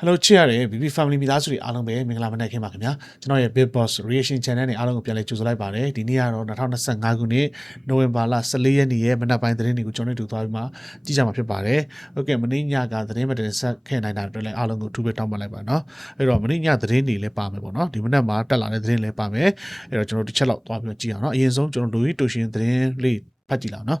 Hello ချစ်ရတဲ့ BB Family မိသားစုတွေအားလုံးပဲမင်္ဂလာမနက်ခင်းပါခင်ဗျာကျွန်တော်ရဲ့ Big Boss Reaction Channel နဲ့အားလုံးကိုပြန်လည်ကြိုဆိုလိုက်ပါတယ်ဒီနေ့ကတော့2025ခုနှစ်နိုဝင်ဘာလ14ရက်နေ့ရဲ့မနက်ပိုင်းသတင်းတွေကိုကျွန်တော်တို့တူသွားပြီးမှကြည့်ကြမှာဖြစ်ပါတယ်ဟုတ်ကဲ့မနေ့ညကသတင်းမတင်ဆက်ခဲ့နိုင်တာအတွက်လည်းအားလုံးကိုထူးပဲတောင်းပန်လိုက်ပါနော်အဲ့တော့မနေ့ညသတင်းတွေလည်းပါမယ်ပေါ့နော်ဒီမနက်မှာတက်လာတဲ့သတင်းလည်းပါမယ်အဲ့တော့ကျွန်တော်တို့တစ်ချက်လောက်သွားပြီးကြည့်အောင်နော်အရင်ဆုံးကျွန်တော်တို့တူရှင်သတင်းလေးဖတ်ကြည့်လောက်နော်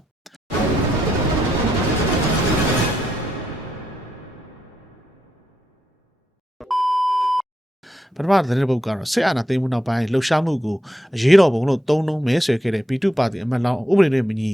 ပထမသတင်းပုတ်ကတော့စစ်အာဏာသိမ်းမှုနောက်ပိုင်းလှုပ်ရှားမှုကိုအရေးတော်ပုံလို့သုံးနှုံးမဲဆွဲခဲ့တဲ့ပီတူပါတီအမတ်လောင်းဥပဒေနဲ့မညီ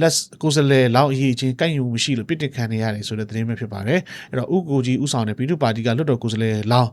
လက်ကိုယ်စလဲလောင်းအရေးချင်းကိုက်ယူမှုမရှိလို့ပြစ်တင်ခံနေရတယ်ဆိုတဲ့သတင်းပဲဖြစ်ပါတယ်အဲ့တော့ဥကိုကြီးဥဆောင်တဲ့ပီတူပါတီကလွတ်တော်ကိုယ်စလဲလောင်း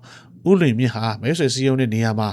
ဥလွင်မြင့်ဟာမဲဆွယ်စည်းရုံးတဲ့နေရာမှာ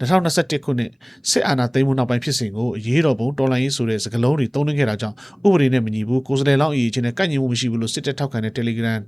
2021ခုနှစ်စစ်အာဏာသိမ်းမှုနောက်ပိုင်းဖြစ်စဉ်ကိုအရေးတော်ပုံတော်လှန်ရေးဆိုတဲ့စကားလုံးတွေသုံးနှင်းခဲ့တာကြောင့်ဥပဒေနဲ့မညီဘူးကိုယ်စလဲလောင်းအရေးချင်းနဲ့ကိုက်ညီမှုမရှိဘူးလို့စစ်တပ်ထောက်ခံတဲ့ Telegram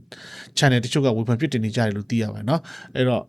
channel တချို့ကဝေဖန်ပြစ်တင်နေကြတယ်လို့သိရပါတယ်เนาะအဲ့တော့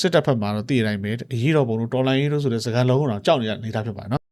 စစ်တပ်ဖက်မှာတော့တည်ရတိုင်းပဲအရေးတော်ပုံလို့တော်လိုင်းရေးလို့ဆိုတဲ့စကားလုံးကတော့ကြောက်နေရနေတာဖြစ်ပါတယ်နော်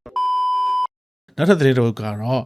နောက်ထပ်သတင်းတစ်ခုကတော့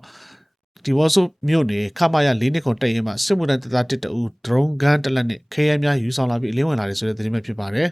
ဒီဝါဆိုမြို့နယ်ခမာရ၄နှစ်ခွန်တက်ရင်မှာစစ်မှုထမ်းတပ်သားတစ်တူဒရုန်းဂန်တစ်လက်နဲ့ခဲယမ်းများယူဆောင်လာပြီးအလင်းဝင်လာတယ်ဆိုတဲ့သတင်းပဲဖြစ်ပါတယ်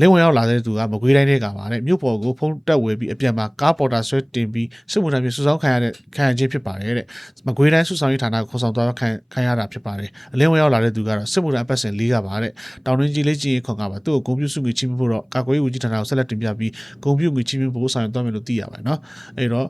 လင်းဝင်ရောက်လာတဲ့သူကမကွေးတိုင်းထဲကပါတဲ့မြို့ပေါ်ကိုဖုံးတက်ဝယ်ပြီးအပြန်မှာကားပေါ်တာဆွဲတင်ပြီးစစ်မှုထမ်းမျိုးစုဆောင်းခံရတဲ့ခံရခြင်းဖြစ်ပါတယ်တဲ့မကွေးတိုင်းစုဆောင်းရေးဌာနကခေါ်ဆောင်သွားခံခံရတာဖြစ်ပါတယ်အလင်းဝင်ရောက်လာတဲ့သူကတော့စစ်မှုထမ်းအပတ်စဉ်၄ကပါတဲ့တောင်တွင်းကြီးလေးကြီးခွန်ကပါသူ့ကိုဂုံပြူစုငွေချင်းမှုဖို့တော့ကာကွယ်ရေးဦးကြီးဌာနကိုဆက်လက်တင်ပြပြီးဂုံပြူငွေချင်းမှုဖို့ဆောင်ရွက်သွားမယ်လို့သိရပါတယ်နော်အဲ့တော့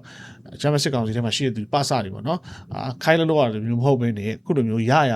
ကျမစစ်ကောင်စီထဲမှာရှိတဲ့သူပစတွေပေါ့နော်အာခိုင်းလို့လို့ရတယ်မျိုးမဟုတ်ဘဲနဲ့ခုလိုမျိုးရရ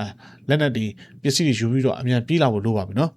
လက်နက်တွေပစ္စည်းတွေယူပြီးတော့အမြန်ပြေးလာဖို့လိုပါပြီနော်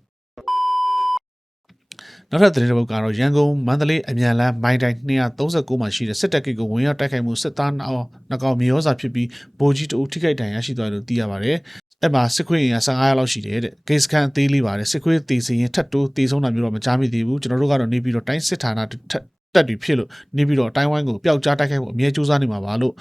နောက်ထပ်သတင်းတစ်ပုဒ်ကတော့ရန်ကုန်မန္တလေးအမြန်လမ်းမိုင်းတိုင်း239မှာရှိတဲ့စစ်တပ်ကိတ်ကိုဝင်ရောက်တိုက်ခိုက်မှုစစ်သားနောက်နှကောင်မြေရောစာဖြစ်ပြီးဗိုလ်ကြီးတအုပ်ထိခိုက်ဒဏ်ရာရှိသွားတယ်လို့သိရပါတယ်။အဲ့မှာစစ်ခွေးရင်15ရက်လောက်ရှိတယ်တဲ့။ဂိတ်စခန်းအသေးလေးပါတယ်စစ်ခွေးတေစီရင်ထပ်တိုးတေဆုံးတာမျိုးတော့မကြားမိသေးဘူး။ကျွန်တော်တို့ကတော့နေပြီးတော့တိုင်းစစ်ဌာနထက်တက်တွေဖြစ်လို့နေပြီးတော့တိုင်းဝိုင်းကိုပျောက်ကြားတိုက်ခိုက်ဖို့အမြဲစူးစမ်းနေမှာပါလို့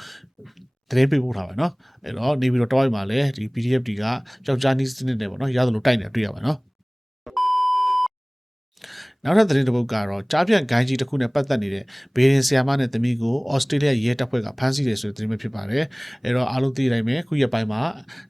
သတင်းပေးပို့ထားပါနော်။အဲ့တော့နေပြီးတော့တောက်ရိုက်မှာလည်းဒီ PDF တွေကပျောက်ကြားနည်းစနစ်နဲ့ပေါ့နော်ရသလိုတိုက်နေတွေ့ရပါနော်။ နောက်ထပ်သတင်းတစ်ပုဒ်ကတော့ကြားပြန့်ဂိုင်းကြီးတစ်ခုနဲ့ပတ်သက်နေတဲ့ဘေဒင်ဆီယာမနဲ့သမီးကိုဩစတြေးလျရဲတပ်ဖွဲ့ကဖမ်းဆီးတယ်ဆိုတဲ့သတင်းပဲဖြစ်ပါတယ်။အဲတော့အားလုံးသိတိုင်းပဲခုရက်ပိုင်းမှာ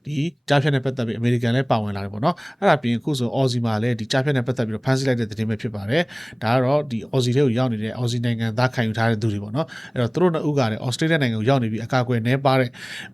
ဒီကြားပြန့်နဲ့ပတ်သက်ပြီးအမေရိကန်လည်းပါဝင်လာတယ်ပေါ့နော်။အဲ့ဒါပြင်အခုဆိုအော်ဇီမှာလည်းဒီကြားပြန့်နဲ့ပတ်သက်ပြီးတော့ဖမ်းဆီးလိုက်တဲ့သတင်းပဲဖြစ်ပါတယ်။ဒါကတော့ဒီအော်ဇီတွေကိုရောက်နေတဲ့အော်ဇီနိုင်ငံသားခံယူထားတဲ့သူတွေပေါ့နော်။အဲ့တော့သူတို့နှစ်ဦးကလည်းဩစတြေးလျနိုင်ငံကိုရောက်နေပြီးအကာအကွယ်နဲပါတဲ့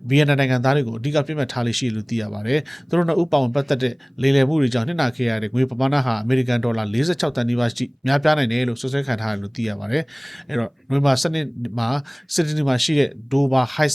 ဗီယက်နမ်နိုင်ငံသားတွေကိုအဓိကပြစ်မှတ်ထားလေးရှိလို့သိရပါတယ်။သူတို့နှစ်ဦးပါဝင်ပတ်သက်တဲ့လေလည်မှုတွေကြောင့်နှစ်နာခဲ့ရတဲ့ငွေပမာဏဟာအမေရိကန်ဒေါ်လာ46တန်နီးပါးအထိများပြားနိုင်တယ်လို့ဆွဆွဲခံထားတယ်လို့သိရပါတယ်။အဲ့တော့နိုဝင်ဘာ7မှာစစ်တီမှာရှိတဲ့ဒိုဘာဟိုက်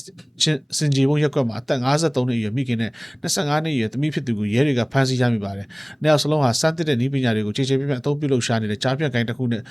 စင်ဂျီဘုံရက်ကွက်မှာအသက်53နှစ်အရွယ်မိခင်နဲ့25နှစ်အရွယ်သမီးဖြစ်သူကိုရဲတွေကဖမ်းဆီးရမိပါတယ်။နောက်စလုံးဟာစမ်းသစ်တဲ့နည်းပညာတွေကိုခြေခြေပြပြအသုံးပြုလုပ်ရှာနေတဲ့ကြားဖြတ်ကိုင်းတစ်ခုနဲ့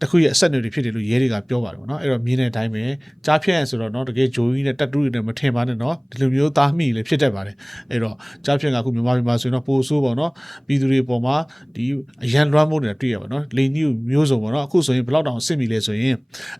တစ်ခုရဲ့အဆက်အနွယ်တွေဖြစ်တယ်လို့ရဲတွေကပြောပါတယ်ပေါ့နော်။အဲ့တော့မြင်တဲ့အတိုင်းပဲကြားဖြတ်ဆိုတော့နော်တကယ်ဂျိုကြီးနဲ့တက်တူးတွေနဲ့မထင်ပါနဲ့နော်။ဒီလိုမျိုးသားမိလည်းဖြစ်တတ်ပါတယ်။အဲ့တော့ကြားဖြတ်ကအခုမြန်မာပြည်မှာဆိုရင်တော့ပိုဆိုးပေါ့နော်။ပြည်သူတွေပေါ်မှာဒီအရန်လွှမ်းမိုးနေတာတွေ့ရပါတော့လိန်ကြီးမျိုးစုံပေါ့နော်။အခုဆိုရင်ဘယ်လောက်တောင်စစ်မိလဲဆိုရင်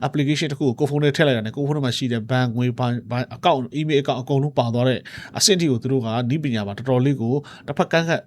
application တစ်ခုကိုကိုဖုန်းထဲထည့်လိုက်တာနဲ့ကိုဖုန်းထဲမှာရှိတဲ့ဘဏ်ငွေဘဏ်အကောင့် email အကောင့်အကုန်လုံးပါသွားတဲ့အဆင့်ထိကိုသူတို့ကနီးပညာမှာတော်တော်လေးကိုတစ်ဖက်ကန်းခတ်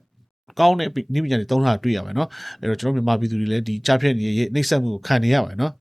ကောင်းတဲ့နိပညာတွေသုံးထားတာတွေ့ရပါတယ်နော်အဲ့တော့ကျွန်တော်မြန်မာပြည်သူတွေလည်းဒီကြားဖြတ်နေရဲ့နှိမ့်ဆက်မှုကိုခံနေရပါတယ်နော်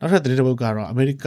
နောက်ထပ်သတင်းတစ်ပုဒ်ကတော့အမေရိက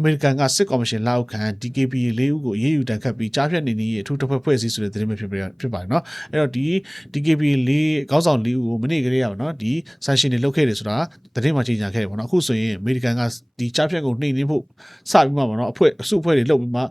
အမေရိကန်ကစစ်ကော်မရှင်လက်အောက်ခံ DKP လေးဦးကိုအေးအေးယူတန်ခတ်ပြီးကြားဖြတ်နေနေရဲ့အထူးတစ်ဖွဲ့ဖွဲ့စည်းဆိုတဲ့သတင်းပဲဖြစ်ဖြစ်ပါတယ်နော်အဲ့တော့ဒီ DKP လေးခေါင်းဆောင်လေးဦးကိုမနေ့ကလေးရပါနော်ဒီ sanction တွေလုပ်ခဲ့တယ်ဆိုတာသတင်းမှချိန်ညာခဲ့တယ်ပေါ့နော်အခုဆိုရင်အမေရိကန်ကဒီကြားဖြတ်ကိုနှိမ်နှင်းဖို့စပြီးမှပေါ့နော်အဖွဲ့အစုအဖွဲ့တွေလုပ်ပြီးမှ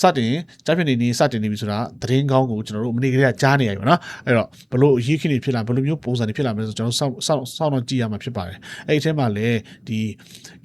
စတင်ကြားဖြတ်နေနေစတင်နေပြီဆိုတာသတင်းကောင်းကိုကျွန်တော်တို့မနေ့ကလေးကကြားနေရပြီနော်အဲ့တော့ဘလို့အရေးခင်းတွေဖြစ်လာဘလို့မျိုးပုံစံတွေဖြစ်လာမလဲဆိုကျွန်တော်စောင့်စောင့်စောင့်တော့ကြည့်ရမှာဖြစ်ပါတယ်အဲ့ဒီအထဲမှာလည်းဒီ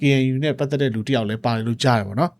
KNU နဲ့ပတ်သက်တဲ့လူတစ်ယောက်လည်းပါတယ်လို့ကြားရပါတော့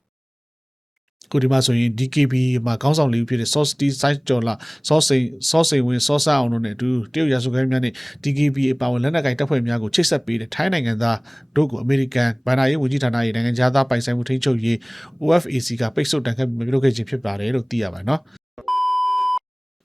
ကိုဒီမှာဆိုရင် DKB မှာခေါင်းဆောင်လေးဖြစ်တဲ့ Sosty Site ကျော်လာ Sosay Sosay ဝင် Sosa အောင်တို့နဲ့အတူတရုတ်ရာစုခိုင်းများနဲ့ DKB အပါဝင်လက်နက်ကိုင်တပ်ဖွဲ့များကိုချိတ်ဆက်ပေးတဲ့ထိုင်းနိုင်ငံသားတို့ကိုအမေရိကန်ဗန်နာရေးဝန်ကြီးဌာနရဲ့နိုင်ငံခြားသားပိုင်ဆိုင်မှုထိန်းချုပ်ရေး OFAC ကပိတ်ဆို့တန်ခတ်ပြုလုပ်ခဲ့ခြင်းဖြစ်ပါတယ်လို့သိရပါတယ်နော်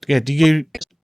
တကယ် DKB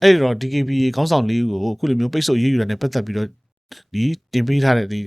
အဲ့တော့ DKB ခေါင်းဆောင်လေးကိုအခုလိုမျိုးပိတ်ဆို့ရေးယူတာနဲ့ပတ်သက်ပြီးတော့ဒီတင်ပေးထားတဲ့ဒီ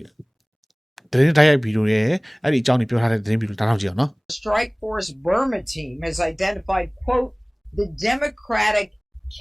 သတင်းတိုက်ရိုက်ဗီဒီယိုရဲ့အဲ့ဒီအကြောင်းတွေပြောထားတဲ့သတင်းဗီဒီယိုဒါတော့ကြည့်အောင်နော် Strike Force Burma team has identified, quote, the Democratic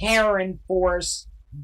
Karen Force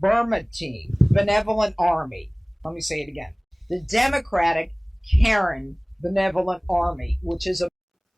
Burma team, Benevolent Army. Let me say it again. The Democratic Karen Benevolent Army, which is a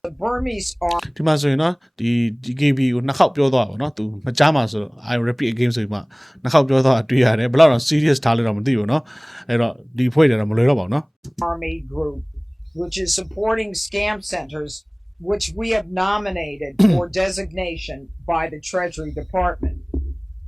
the Burmese are ဒီမှာဆိုရင်နော်ဒီ DKB ကိုနှစ်ခေါက်ပြောသွားပါဘောနော်သူမကြားမှာဆိုတော့ I repeat again ဆိုပြီးမှနှစ်ခေါက်ပြောသွားတာတွေ့ရတယ်ဘယ်တော့တော့ serious ထားလို့တော့မသိဘူးနော်အဲ့တော့ဒီဖွဲ့တယ်တော့မလွယ်တော့ပါဘူးနော် Army group, which is supporting scam centers, which we have nominated for designation by the Treasury Department.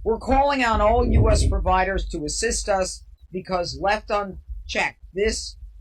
We're calling on all U.S. providers to assist us because left unchecked, this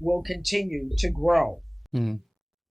will continue to grow. อืม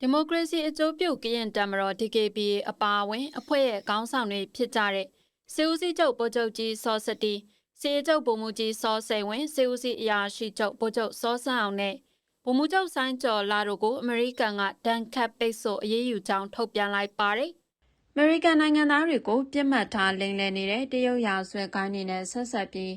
ဒီမိုကရေစီအကျိုးပြုကရင်တမတော် DKBA အပါအဝင်အဖွဲ့ရဲ့ခေါင်းဆောင်တွေဖြစ်ကြတဲ့စေဦးစီးချုပ်ဗိုလ်ချုပ်ကြီးစောစတီစေချုပ်ဗိုလ်မှူးကြီးစောစိန်ဝင်းစေဦးစီးအရာရှိချုပ်ဗိုလ်ချုပ်စောဆန်းအောင်နဲ့ဗိုလ်မှူးချုပ်ဆိုင်းကျော်လာတို့ကိုအမေရိကန်ကဒဏ်ခတ်ပိတ်ဆို့အရေးယူကြောင်းထုတ်ပြန်လိုက်ပါတယ်။အမေရိကန်နိုင်ငံသားတွေကိုပြစ်မှတ်ထားလိမ်လည်နေတဲ့တရုတ်ရာဆွဲကိုင်းနေနဲ့ဆက်ဆက်ပြီး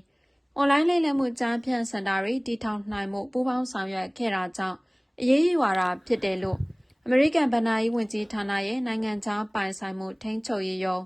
အွန်လိုင်းလိမ်လည်မှုကြားဖြန့်စင်တာတွေတည်ထောင်နိုင်မှုပူးပေါင်းဆောင်ရွက်ခဲ့တာကြောင့်အရေးယူရတာဖြစ်တယ်လို့ အမေရိကန်ဗဏ္ဍာရေးဝန်ကြီးဌာနရဲ့နိုင်ငံခြားပိုင်ဆိုင်မှုထိန်းချုပ်ရေးရုံး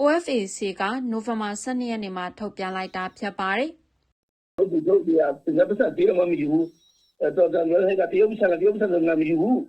OFAC ကနိုဝင်ဘာ12ရက်နေ့မှာထုတ်ပြန်လိုက်တာဖြစ်ပါတယ်။ဟုတ်ပြီတို့ဒီကငါပတ်သက်သေးမှမယူဘူးအဲ့တော့ဒါမျိုးကတရုတ်ဆန်ကတရုတ်ဆန်ကငါမယူဘူး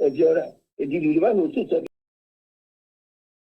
အဲ့ပြောတယ်ဒီလူတွေဘာလို့စစ်စစ်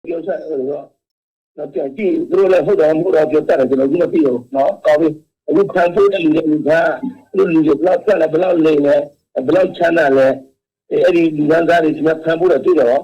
ပြောစားအဲ့တော့တော့ပြန်ကြည့်သူတို့လည်းဟုတ်တယ်မဟုတ်တော့ပြောတတ်တယ်ကျွန်တော်ကမသိဘူးနော်ကောင်းပြီအခုခံဖို့တဲ့လူတွေကလူလူတွေဘလောက်ဆက်လဲဘလောက်လိမ့်လဲဘလောက်ချမ်းသာလဲ အဲ့ဒီလူကန်းသားတွေကျွန်တော်ခံဖို့တော့တွေ့တော့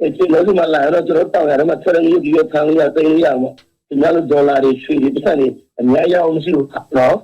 အဲ့ဒီလောကမှာလာတော့ကျွန်တော်တောင်းရတယ်မှာဆက်ရည်ဒီရခံရသိရအောင်ဒီမှာဒေါ်လာတွေရွှေတွေပတ်စံတွေအများကြီးအောင်မရှိဘူးနော်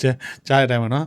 ကြားကြားတဲ့အတိုင်းပါနော်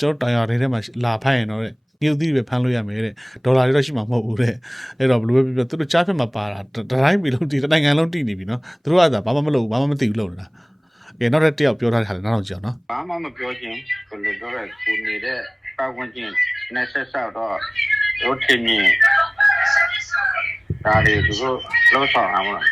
ကျွန်တော်တောင်ရတွေထဲမှာလာဖိုင်ရင်တော့တဲ့ငြုပ်သီးတွေပဲဖမ်းလို့ရမယ်တဲ့ဒေါ်လာတွေတော့ရှိမှာမဟုတ်ဘူးတဲ့အဲ့တော့ဘယ်လိုပဲပြောပြောသူတို့ကြားဖြတ်မှာပါတာတတိုင်းပြည်လုံးဒီတစ်နိုင်ငံလုံးတည်နေပြီနော်သူတို့ကသာဘာမှမလုပ်ဘူးဘာမှမသိဘူးလုပ်နေတာကဲနောက်တစ်တစ်ယောက်ပြောထားတဲ့ခါလည်းနောက်တော့ကြည့်အောင်နော်ဘာမှမပြောချင်းဘယ်လိုပြောရဲကိုနေတဲ့ပတ်ဝန်းကျင် နဲ့ဆက်ဆောက်တော့ရိုးထင်းမြင်ဒါတွေသူတို့လောက်ဆောင်အောင်လား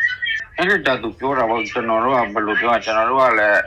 အဲ့ဒါတူပြောတာပေါ့ကျွန်တော်တို့ကဘယ်လိုပြောရကျွန်တော်တို့ကလည်း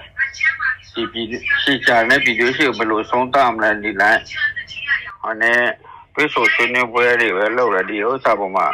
ဒီပြည်စီချာနဲ့ပြည်သူ့ရှိကိုဘယ်လိုဆုံးတမလဲဒီလိုက်ဟောနဲ့ပြေဆိုဆွေးနွေးပွဲတွေပဲလုပ်ရဒီဥစ္စာပေါ်မှာ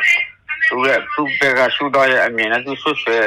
သူရဲ့သူ့ဘက်ကရှုတော့ရဲ့အမြင်နဲ့သူဆွဆွဲ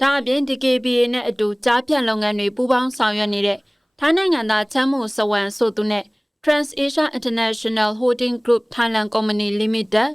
ဒါအပြင် DKBA နဲ့အတူကြားဖြန့်လုပ်ငန်းတွေပူးပေါင်းဆောင်ရွက်နေတဲ့ထိုင်းနိုင်ငံသားချမ်းမှုစဝမ်ဆိုသူနဲ့ TransAsia International Holding Group Thailand Company Limited,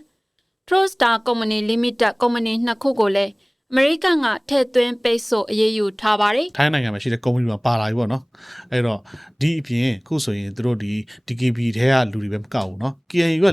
Trostar Company Limited ကုမ္ပဏီနှစ်ခုကိုလည်းအမေရိကန်ကထည့်သွင်းပိတ်ဆို့အရေးယူထားပါတယ်ထိုင်းနိုင်ငံမှာရှိတဲ့ကုမ္ပဏီမှာပါလာပြီပေါ့နော်အဲ့တော့ဒီအပြင်ခုဆိုရင်သူတို့ဒီ DKB ထဲကလူတွေပဲမကောက်ဘူးနော် KNU က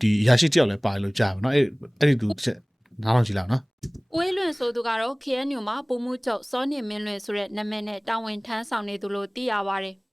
ဒီရရှိတယောက်လည်းပါတယ်လို့ကြားပါနော်အဲ့အဲ့ဒီသူတစ်ချက်နားထောင်ကြည့်လောက်နော်။ဦးအေးလွင်ဆိုသူကတော့ KNU မှာပုံမှုချုပ်စောနေမင်းလွင်ဆိုတဲ့နာမည်နဲ့တာဝန်ထမ်းဆောင်နေသူလို့သိရပါတယ်။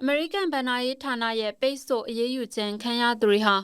အမေရိကန်ဗဏ္ဍာရေးဌာနရဲ့ပိတ်ဆို့အရေးယူခြင်းခံရသူတွေဟာ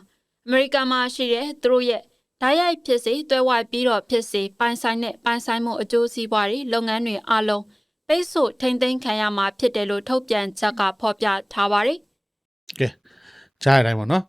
အမေရိကန်မှာရှိတဲ့သူတို့ရဲ့ဓာတ်ရိုက်ဖြစ်စေတွဲဝိုက်ပြီးတော့ဖြစ်စေပိုင်ဆိုင်တဲ့ပိုင်ဆိုင်မှုအကျိုးစီးပွားတွေလုပ်ငန်းတွေအလုံးပိတ်ဆို့ထိမ့်သိမ်းခံရမှာဖြစ်တယ်လို့ထုတ်ပြန်ချက်ကဖော်ပြထားပါတယ်ကဲကြားရတိုင်းပေါ့နော်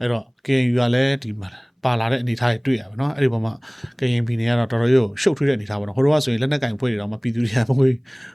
အဲ့တော့ KNU ကလည်းဒီမှာ ပါလာတဲ့အနေအထားတွေတွေ့ရပါတော့အဲ့ဒီပုံမှာ KNB နေကတော့တော်တော်ရိုးရှုပ်ထွေးတဲ့အနေအထားပေါ့နော်ဟိုတော့ကဆိုရင်လက်နက်ကင်ဖွဲ့တွေတော့မပြည်သူတွေကမကွေး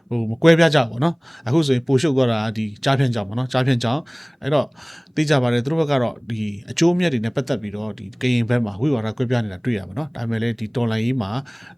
ဟိုမကွဲပြားကြဘူးပေါ့နော်အခုဆိုရင်ပိုရှုပ်သွားတာဒီကြားဖြန့်ကြောင်ပေါ့နော်ကြားဖြန့်ကြောင်အဲ့တော့သိကြပါတယ်သူတို့ဘက်ကတော့ဒီအကျိုးမြတ်တွေနဲ့ပတ်သက်ပြီးတော့ဒီကရင်ဘက်မှာဝိဝါဒကွဲပြားနေတာတွေ့ရပါတော့ဒါပေမဲ့လည်းဒီတော်လိုင်းရေးမှာ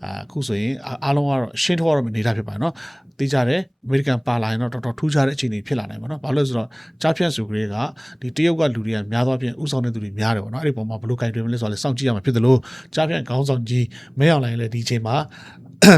အခုဆိုရင်အားလုံးကတော့ရှင်းထောရမယ့်အနေအထားဖြစ်ပါတယ်နော်သိကြတယ်အမေရိကန်ပါလာရင်တော့တော်တော်ထူးခြားတဲ့အခြေအနေဖြစ်လာနိုင်ပါတော့ဘာလို့လဲဆိုတော့ကြားဖြန့်စုကလေးကဒီတရုတ်ကလူတွေကများသောအားဖြင့်ဥဆောင်တဲ့သူတွေများတယ်ပေါ့နော်အဲ့ဒီပုံမှာဘလို့ကင်တွင်မလဲဆိုတော့လေစောင့်ကြည့်ရမှာဖြစ်တယ်လို့ကြားဖြန့်ခေါင်းဆောင်ကြီးမဲအောင်လိုင်းလည်းဒီအချိန်မှာ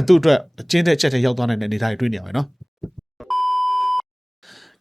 သူ့အတွက်အကျဉ်းတဲ့ချက်တွေရောက်သွားနိုင်တဲ့အနေအထားတွေတွေ့နေရပါတယ်နော်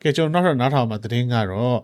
ကဲကျွန်တော်နောက်ထပ်နားထောင်မှာသတင်းကတော့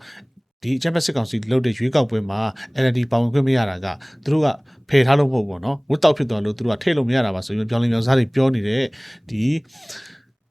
ဒီအချမ်းဘက်စစ်ကောင်စီလုပ်တဲ့ရွေးကောက်ပွဲမှာ NLD ပါဝင်ခွင့်မရတာကသူတို့ကဖယ်ထားလို့မဟုတ်ဘူးပေါ့နော်ဝတ်တောက်ဖြစ်သွားလို့သူတို့ကထိတ်လို့မရတာပါဆိုပြီးပြောင်းလဲပြောင်းစားတွေပြောနေတဲ့ဒီ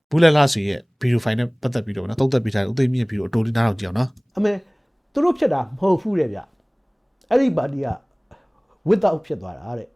ဘူးလက်လာစီရဲ့ဗီဒီယိုဖိုင်နဲ့ပတ်သက်ပြီးတော့နော်တုံ့သက်ပေးထားတဲ့ဥသိမ်းမြင့်ဗီဒီယိုအတိုလေးနားထောင်ကြည့်အောင်နော်အမေသူတို့ဖြစ်တာမဟုတ်ဘူးတဲ့ဗျအဲ့ဒီပါတီက without ဖြစ်သွားတာတဲ့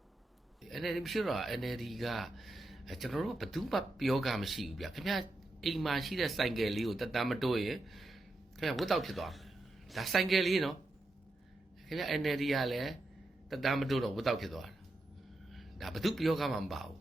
NLD မရှိတော့ NLD ကအဲကျွန်တော်တို့ကဘယ်သူမှပြောကမရှိဘူးဗျခင်ဗျအိမ်မှာရှိတဲ့စိုင်ကယ်လေးကိုတတမ်းမတိုးရင်ခင်ဗျဝတ်တော့ဖြစ်သွားမယ်ဒါစိုင်ကယ်လေးနော်ခင်ဗျ NLD ကလည်းတတမ်းမတိုးတော့ဝတ်တော့ဖြစ်သွားတာဒါဘယ်သူပြောကမှမပါဘူး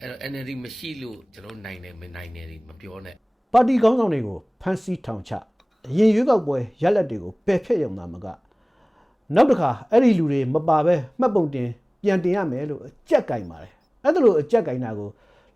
အဲ့တော့ NLD မရှိလို့ကျွန်တော်နိုင်တယ်မနိုင်တယ်တွေမပြောနဲ့ပါတီကောင်းဆောင်တွေကိုဖမ်းဆီးထောင်ချအရင်ရွေးကောက်ပွဲရက်လက်တွေကိုပယ်ဖျက်ရုံသာမက နောက်တစ်ခါအဲ့ဒီလူတွေမပါပဲမှတ်ပုံတင်ပြန်တင်ရမယ်လို့အကြက်ကင်ပါတယ်အဲ့ဒါလို့အကြက်ကင်တာကို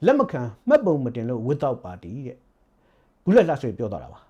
လက်မခံမှတ်ပုံမတင်လို့ without ပါတီတဲ့ဘူးလက်လက်ဆွေပြောသွားတာပါ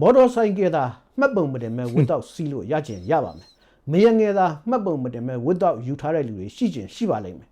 မော်တော်ဆိုင်ကယ်သာမှတ်ပုံမတင်မဲ့ without စီးလို့ရချင်ရပါမယ်မယငယ်သာမှတ်ပုံမတင်မဲ့ without ယူထားတဲ့လူတွေရှိကျင်ရှိပါလိမ့်မယ်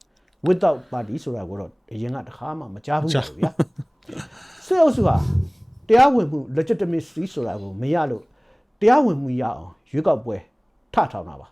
without party ဆိုတာကိုတော့အရင်ကတခါမှမကြားဘူးပါဘူးဗျာစစ်အုပ်စုဟာတရားဝင်မှု legitimacy ဆိုတာကိုမရလို့တရားဝင်မှုရအောင်ရွေးကောက်ပွဲ ထထောင်တာပါ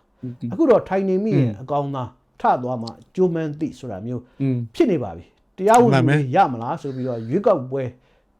အခုတော့ထိုင်နေမိရင်အကောင်သားထသွားမှကြိုးမန်းသိဆိုတာမျိုးဖြစ်နေပါပြီတရားဝင်ရမလားဆိုပြီးတော့ရွေးကောက်ပွဲ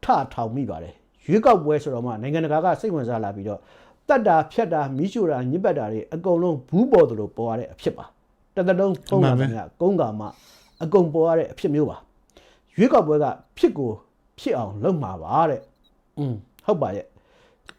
ထထောင်မိပါတယ်ရွေးကောက်ပွဲဆိုတော့မှနိုင်ငံတကာကစိတ်ဝင်စားလာပြီးတော့တတ်တာဖြတ်တာမိချိုတာညစ်ပတ်တာတွေအကုန်လုံးဘူးပေါ်သလိုပေါ်ရတဲ့အဖြစ်ပါတသက်လုံးပုံမှန်ကကုန်းကမှအကုန်ပေါ်ရတဲ့အဖြစ်မျိုးပါရွေးကောက်ပွဲကဖြစ်ကိုဖြစ်အောင်လုပ်မှာပါတဲ့อืมဟုတ်ပါရဲ့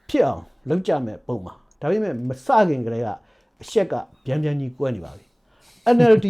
ဖြစ်အောင်လုပ်ကြမယ်ပုံမှာ ဒါပေမဲ့မစခင်ကလေးကအရှက်ကဗျမ်းဗျမ်းကြီးကွဲနေပါပြီ NLD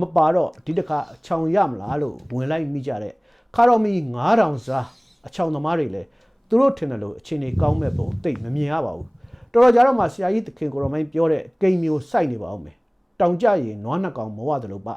မပါတော့ဒီတစ်ခါအချောင်ရမလားလို့ဝင်လိုက်မိကြတဲ့ခါတော်မီ9000စားအချောင်သမားတွေလည်းသူတို့ထင်တယ်လို့အချိန်ကြီးကောင်းမဲ့ပုံတိတ်မမြင်ရပါဘူးတော်တော်ကြာတော့မှဆရာကြီးသခင်ကိုရောမိုင်းပြောတဲ့ကိန်းမျိုးစိုက်နေပါအောင်မယ်တောင်ကြရင်နွားနှစ်ကောင်မဝတယ်လို့ပ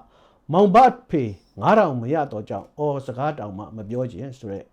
မောင်ဘတ်ဖေ9000မရတော့ကြောင်းအော်စကားတောင်မှမပြောခြင်းဆိုတဲ့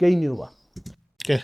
ကိန်းမျိုးပါကဲ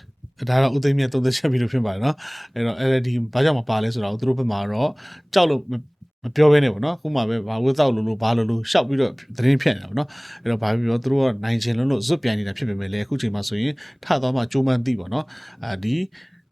ဒါတော့ဦးသိမ်းမြတ်သုံးသက်ချက်ပြီးလို့ဖြစ်ပါတယ်နော်အဲ့တော့ LED ဘာကြောင့်မပါလဲဆိုတော့သူတို့ဘက်မှာတော့ကြောက်လို့မပြောဘဲနဲ့ပေါ့နော်ခုမှပဲဘာဝတ်တောက်လို့လို့ဘာလို့လို့ရှောက်ပြီးတော့သတင်းဖြန့်နေတာပေါ့နော်အဲ့တော့ဘာဖြစ်ပြောသူတို့ကနိုင်ချင်လို့လို့ဇွတ်ပြန်နေတာဖြစ်ပေမဲ့လည်းအခုချိန်မှာဆိုရင်ထသွားမှကြိုးမန်းသိပေါ့နော်အာဒီ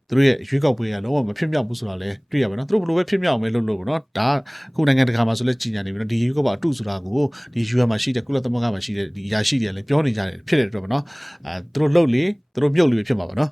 သူတို့ရဲ့ရွေးကောက်ပွဲကလုံးဝမဖြစ်မြောက်ဘူးဆိုတာလည်းတွေ့ရပါတော့သူတို့ဘလို့ပဲဖြစ်မြောက်မယ်လို့လို့ပေါ့နော်ဒါအခုနိုင်ငံတကာမှာဆိုလဲကြီးညာနေပြီနော်ဒီရွေးကောက်ပွဲအတုဆိုတာကိုဒီ UN မှာရှိတဲ့ကုလသမဂ္ဂမှာရှိတဲ့ဒီအရာရှိတွေကလည်းပြောနေကြတယ်ဖြစ်တဲ့အတွက်ပေါ့နော်အာသူတို့လှုပ်လေသူတို့မြုပ်လေဖြစ်မှာပါနော်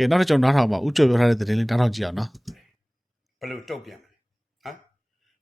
ကဲနောက်တစ်ကြောင်နားထောင်ပါဥကျော်ပြောထားတဲ့သတင်းလေးနားထောင်ကြည့်အောင်နော်ဘယ်လိုတုတ်ပြန်မလဲဟမ်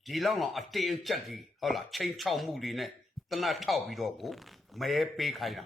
ဒီလောက်တော့အတင်းကြက်ဒီဟုတ်လားချိန်ချောက်မှုတွေနဲ့တနတ်ထောက်ပြီးတော့ကိုမဲပေးခိုင်းတာ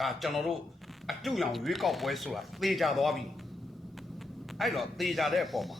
ဒါကျွန်တော်တို့အတူရောင်ရွေးကောက်ပွဲဆိုတာသေချာသွားပြီအဲ့တော့သေချာတဲ့အပေါ်မှာ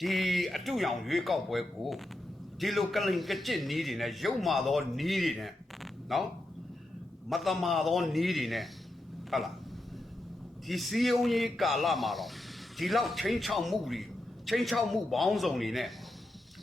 ဒီအတူရောင်ရွေးကောက်ပွဲကိုဒီလိုကလင်ကကြစ်နီးတွေနဲ့ရုပ်မာသောနီးတွေနဲ့နော်မတမာသောနီးတွေနဲ့ ဟုတ်လားဒီစီယုံရေးကာလမှာတော့ဒီလောက်ချင်းချောက်မှုတွေချင်းချောက်မှုပေါင်းစုံတွေနဲ့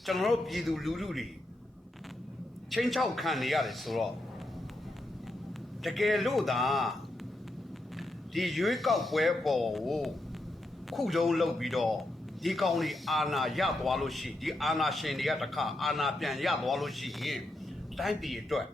ကျွန်တော်တို့ပြည်သူလူထုတွေချင်းချောက်ခံနေရတယ်ဆိုတော့တကယ်လို့သာဒီရွေးကောက်ပွဲပေါ်ကိုခုလုံးလုပ်ပြီးတော့ဒီကောင်တွေအာဏာရသွားလို့ရှိရင်ဒီအာဏာရှင်တွေကတခါအာဏာပြန်ရသွားလို့ရှိရင်တိုင်းပြည်အတွက်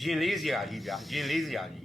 ရင်လေးစရာကြီးဗျာရင်လေးစရာကြီး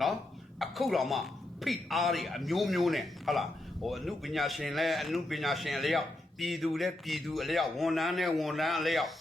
နော်အခုတော့မှဖိအားတွေအမျိုးမျိုးနဲ့ဟုတ်လားဟိုအမှုပညာရှင်လဲအမှုပညာရှင်အလျောက်ပြည်သူလဲပြည်သူအလျောက်ဝန်ထမ်းလဲဝန်ထမ်းအလျောက်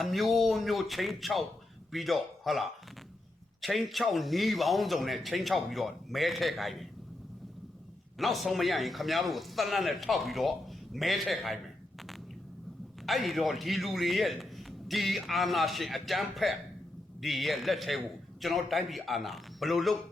အမျိုးမျိုးချင်းချောက်ပြီးတော့ဟုတ်လားချင်းချောက်နီးပေါင်းစုံနဲ့ချင်းချောက်ပြီးတော့မဲထည့်ခိုင်းတယ်နောက်ဆုံးမရရင်ခမများတို့ကိုတက်လက်နဲ့ထောက်ပြီးတော့မဲထည့်ခိုင်းမယ်အဲ့ဒီတော့ဒီလူတွေရဲ့ဒီအာနာရှင်အတန်းဖက်ဒီရဲ့လက်ထဲကိုကျွန်တော်တိုင်းပြည်အာနာဘယ်လိုလုပ်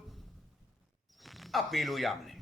အပ်ပေးလို့ရမလဲ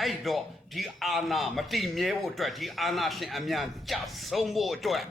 အဲ့တော့ဒီအာနာမတိမြဲဖို့အတွက်ဒီအာနာရှင်အမြန်ကြဆုံးဖို့အတွက်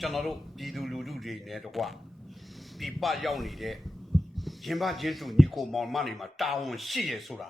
ကျွန်တော်တို့ပြည်သူလူထုတွေနဲ့တကွပြပရောက်နေတဲ့ရင်ဘချင်းသူညီကိုမောင်မနေမှာတာဝန်ရှိရဆိုတာ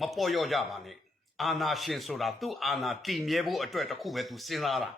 မပေါ်ရောကြပါနဲ့အာနာရှင်ဆိုတာသူ့အာနာတည်မြဲဖို့အတွက်တစ်ခုပဲသူစဉ်းစားတာ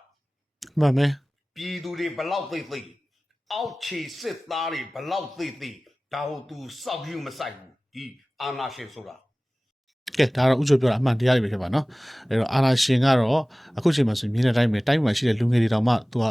မှန်မယ်ပြည်သူတွေဘလောက်သိသိအောက်ခြေစစ်သားတွေဘလောက်သိသိ ဒါဟုသူစောက်ယူမဆိုင်ဘူးဒီအာနာရှင်ဆိုတာကဲဒါတော့ဥကျော်ပြောတာအမှန်တရားတွေပဲဖြစ်ပါနော်အဲ့တော့အာနာရှင်ကတော့အခုချိန်မှာဆိုရင်မြင်းတဲ့တိုင်းပဲတိုင်းမှာရှိတဲ့လူငယ်တွေတောင်မှသူက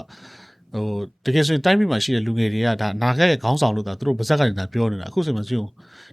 ဟိုတကယ်ဆိုရင်တိုင်းပြည်မှာရှိတဲ့လူငယ်တွေကဒါအနာဂတ်ရဲ့ခေါင်းဆောင်လို့ဒါသူတို့ဗဇက်ကနေဒါပြောနေတာအခုချိန်မှာဆိုရင်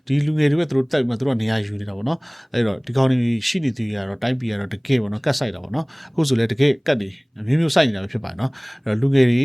ဒီလူငယ်တွေပဲသူတို့တိုက်မှာသူတို့ကနေရာယူနေတာပေါ့နော်အဲ့တော့ဒီကောင်းနေရှိနေသူတွေကတော့တိုင်းပြည်ကတော့တကယ်ပေါ့နော်ကတ်ဆိုင်တာပေါ့နော်အခုဆိုလဲတကယ်ကတ်တွေမျိုးမျိုးဆိုင်နေတာပဲဖြစ်ပါတယ်နော်အဲ့တော့လူငယ်တွေ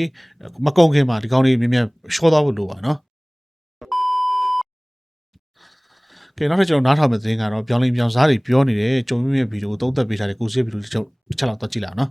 မကုန်းခင်မှာဒီကောင်းတွေမြင်မြန်ရှော့သွားဖို့လိုပါနော် ကဲနောက်ထပ်ကျွန်တော်နားထောင်မယ့်သတင်းကတော့ပြောင်းလဲပြောင်းစားတွေပြောနေတဲ့ကြုံမြင့်ရဲ့ဗီဒီယိုကိုသုံးသပ်ပေးထားတဲ့ကိုစီးဗီဒီယိုတစ်ချက်တစ်ချက်လောက်တော့ကြည့်လာအောင်နော်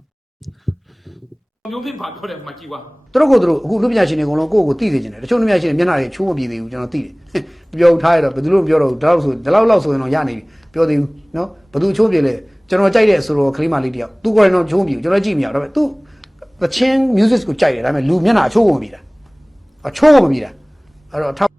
မျိုးဖြစ်ပါပြောတယ်မှကြည့်ပါသူတို့ကိုသူတို့အခုလူပညာရှင်တွေအကုန်လုံးကိုယ့်ကိုယ်ကိုသိစေချင်တယ်တချို့လူပညာရှင်တွေမျက်နှာတွေချိုးမပြေသေးဘူးကျွန်တော်သိတယ်ပြောထားရတော့ဘယ်သူလို့မပြောတော့ဘူးဒါတော့ဆိုဒီလောက်လောက်ဆိုရင်တော့ရနေပြီပြောသေးဘူးနော်ဘယ်သူချိုးပြေလဲကျွန်တော်ကြိုက်တဲ့ဆိုတော့ကလေးမလေးတယောက်သူကိုယ်တိုင်တော့ချိုးမပြေဘူးကျွန်တော်ကြည့်မရဘူးဒါပေမဲ့သူသချင်း music ကိုကြိုက်တယ်ဒါပေမဲ့လူမျက်နှာအချိုးကိုမပြေတာအချိုးကိုမပြေတာအဲ့တော့ထော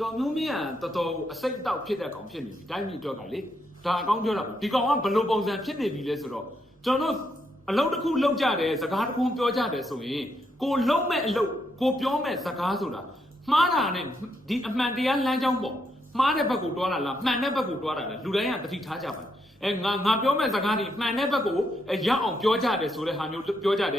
က်ကျော်မျိုးမင်းကတော်တော်အစိတ်အတောက်ဖြစ်တဲ့ကောင်ဖြစ်နေပြီတိုင်းပြည်အတွက်ကလေဒါအကောင်းပြောတာပေါ့ဒီကောင်ကဘယ်လိုပုံစံဖြစ်နေပြီလဲဆိုတော့ကျွန်တော်တို့အလုပ်တစ်ခုလုပ်ကြတယ်စကားတစ်ခုပြောကြတယ်ဆိုရင်ကိုလုံးမဲ့အလုပ်ကိုပြောမဲ့စကားဆိုတာမှားတာနဲ့ဒီအမှန်တရားလမ်းကြောင်းပေါ့မှားတဲ့ဘက်ကိုတွားတာလားမှန်တဲ့ဘက်ကိုတွားတာလားလူတိုင်းကတတိထားကြပါအဲငါငါပြောမဲ့စကားဒီမှန်တဲ့ဘက်ကိုအဲရောက်အောင်ပြောကြတယ်ဆိုတဲ့ဟာမျိုးပြောကြတ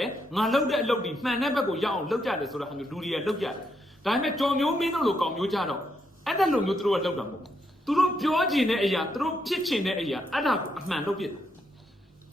ယ်ငါလုပ်တဲ့အလုပ်ဒီမှန်တဲ့ဘက်ကိုရောက်အောင်လုပ်ကြတယ်ဆိုတဲ့ဟာမျိုးလူတွေကလုပ်ကြတယ် ဒါပေမဲ့ကြော်မျိုးမင်းတို့လိုကောင်မျိုးကြတော့အဲ့ဒါလိုမျိုးသူတို့ကလုပ်တာမဟုတ်သူတို့ပြောချင်တဲ့အရာသူတို့ဖြစ်ချင်တဲ့အရာအဲ့ဒါကိုအမှန်လုပ်ပြတယ်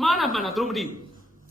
မှားတာမှန်တာသူတို့မသိဘူး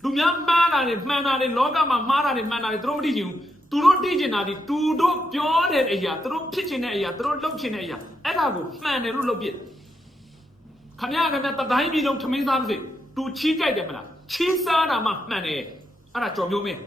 လူများမှားတာတွေမှန်တာတွေလောကမှာမှားတာတွေမှန်တာတွေသူတို့မသိချင်ဘူးသူတို့သိချင်တာဒီသူတို့ပြောတဲ့အရာသူတို့ဖြစ်ချင်တဲ့အရာသူတို့လုပ်ချင်တဲ့အရာအဲ့ဒါကိုမှန်တယ်လို့လုပ်ပြတယ်ခမရခမရတတိုင်းပြည်လုံးထမင်းစားပါစေသူချီးကြိုက်တယ်မလားချီးစားတာမှမှန်တယ်အဲ့ဒါကြော်မျိုးမင်း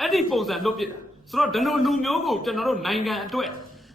အဲ့ဒီပုံစံလုပ်ပြစ်တာ ဆိုတော့ဒီလိုလူမျိုးကိုကျွန်တော်တို့နိုင်ငံအတွက်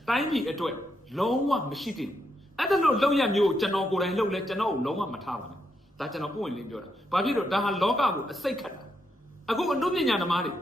တိုင်းပြည်အတွက်လုံးဝမရှိသင့်ဘူးအဲ့ဒါလို့လုံရမျိုးကိုကျွန်တော်ကိုယ်တိုင်လုပ်လဲကျွန်တော်ကိုလုံးဝမထားပါနဲ့ဒါကျွန်တော်ပုံဝင်လင်းပြောတာဘာဖြစ်လို့ဒါဟာလောကကိုအစိတ်ခတ်တာအခုအနုပညာသမားတွေ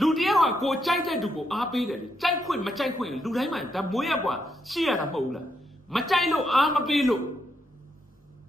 လူတယောက်ကကိုကြိုက်တဲ့သူကိုအားပေးတယ်လေကြိုက်ခွင့်မကြိုက်ခွင့်လူတိုင်းမှာဒါမွေးရပွားရှိရတာမဟုတ်ဘူးလားမကြိုက်လို့အားမပေးလို့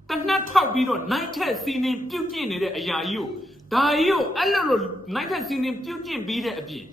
တနတ်ထောက်ပြီးတော့နိုင်ထက်စီနင်ပြုတ်ကျင့်နေတဲ့အရာကြီးကိုဒါကြီးကိုအဲ့လိုလိုနိုင်ထက်စီနင်ပြုတ်ကျင့်ပြီးတဲ့အပြင်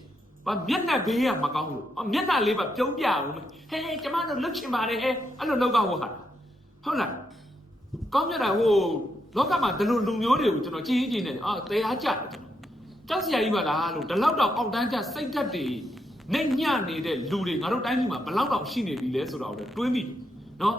ဘာမျက်နှာဘေးကမကောင်းလို့အော်မျက်နှာလေးပါပြုံးပြအောင်ဟဲဟဲကျမတို့လုတ်ချင်ပါတယ်ဟဲအဲ့လိုလောက်ကဟောဟာဟုတ်လားကောင်းမြတ်တာဟိုလောကမှာဒီလိုလူမျိုးတွေကိုကျွန်တော်ကြည်ကြည်နေတယ်အာတရားကြတယ်ကျွန်တော်ကြောက်စရာကြီးပါလားလို့ဒီလောက်တော့အောက်တန်းကျစိတ်ဓာတ်တွေနေညံ့နေတဲ့လူတွေငါတို့တိုင်းပြည်မှာဘယ်လောက်တောင်ရှိနေပြီလဲဆိုတော့လည်းတွေးမိတယ်နော်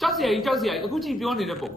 ကြောက်စရာကြီးကြောက်စရာကြီးအခုချိန်ပြောနေတဲ့ပုံ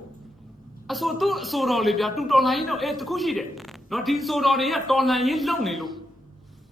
အဆိုသူ့အဆိုတော်လေးဗျာတူတော်လိုင်းတော့အဲတခုရှိတယ်နော်ဒီဆိုတော်တွေကတော်လန်ရေးလုံနေလို့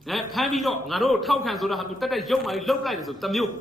အဲဖမ်းပြီးတော့ငါတို့ထောက်ခံဆိုတာဟာသူတက်တက်ရုပ်မှလုတ်လိုက်တယ်ဆိုတမျိုး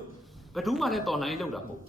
ဘယ်သူမှလည်းတော်လန်ရေးလုံတာမဟုတ်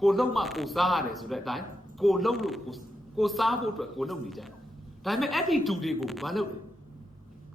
ကိုလုံမှကိုစားရတယ်ဆိုတဲ့အတိုင်းကိုလုံလို့ကိုကိုစားဖို့အတွက်ကိုလုံနေကြတယ်ဒါပေမဲ့အဲ့ဒီတူတွေကိုဘာလုပ်လဲ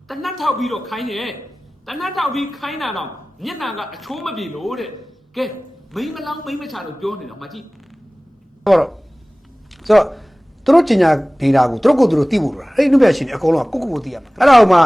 တနတ်ထောက်ပြီးတော့ခိုင်းတယ်တနတ်ထောက်ပြီးခိုင်းတာတော့မျက်နှာကအချိုးမပြေလို့တဲ့ကဲမိမလောင်းမိမချလို့ပြောနေတာမကြည့်ဟုတ်တော့ဆိုတော့သူတို့ကျင်ညာနေတာကိုသူတို့ကိုယ်သူတို့သိဖို့လိုတာအဲ့ဒီနုပြရှင်တွေအကုန်လုံးကကိုယ့်ကိုယ်ကိုသိရမှာအဲ့ဒါဟိုမှာ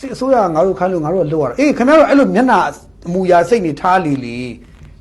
စစ်အစိုးရကငါတို့ခိုင်းလို့ငါတို့ကလုပ်ရတာအေးခင်ဗျားတို့အဲ့လိုမျက်နှာအမူအရာစိတ်နေထားလေလေ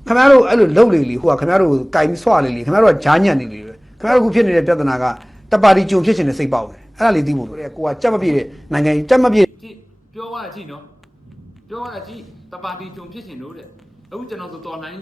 ခင်ဗျားတို့အဲ့လိုလုပ်လေလေဟိုကခင်ဗျားတို့ကင်ပြီးဆွလေလေခင်ဗျားတို့ကဂျားညံ့နေလေပဲခင်ဗျားတို့ခုဖြစ်နေတဲ့ပြဿနာကတပါတီကြုံဖြစ်ရှင်တဲ့စိတ်ပေါက်တယ်အဲ့ဒါလေးသိဖို့လိုတယ်ကိုကကြက်မပြည့်တဲ့နိုင်ငံကြီးကြက်မပြည့်ကြည့်ပြောရတာကြည့်နော်ပြောရတာကြည့်တပါတီကြုံဖြစ်ရှင်လို့တဲ့အခုကျွန်တော်ဆိုတော်နိုင်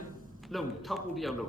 လုံထောက်ဖို့တယောက်လုံ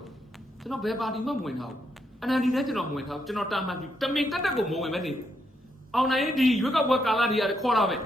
ကျွန်တော်ဘယ်ပါတီမှမဝင်ထားဘူးအနန္ဒီလည်းကျွန်တော်မဝင်ထားဘူးကျွန်တော်တာမန်ပြီတမင်တက်တက်ကိုမဝင်ပဲနေ အောင်နိုင်ဒီရွေးကောက်ပွဲကာလတွေရတယ်ခေါ်တာပဲ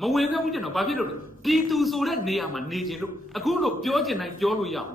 မဝင်ခဲ့ဘူးကျွန်တော်ဘာဖြစ်လို့လဲပြည်သူဆိုတဲ့နေရာမှာနေခြင်းလို့အခုလို့ပြောချင်တိုင်းပြောလို့ရအောင်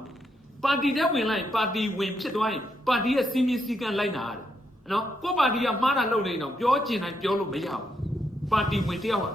ပါတီတဲ့ဝင်လိုက်ရင်ပါတီဝင်ဖြစ်သွားရင်ပါတီရဲ့စီမင်းစည်းကမ်းလိုက်နာရတယ်နော်ကိုယ့်ပါတီကမှားတာလုပ်နေတော့ပြောချင်တိုင်းပြောလို့မရဘူးပါတီဝင်တယောက်ဟာ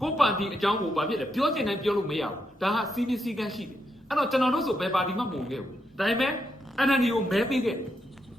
ကိုယ်ပါတီအကြောင်းကိုဘာဖြစ်လဲပြောချင်တိုင်းပြောလို့မရဘူးဒါဟာစီးပြီးစီးကန်းရှိတယ်အဲ့တော့ကျွန်တော်တို့ဆိုဘယ်ပါတီမှမဝင်ခဲ့ဘူးဒါပေမဲ့ NLD ကိုမဲပေးခဲ့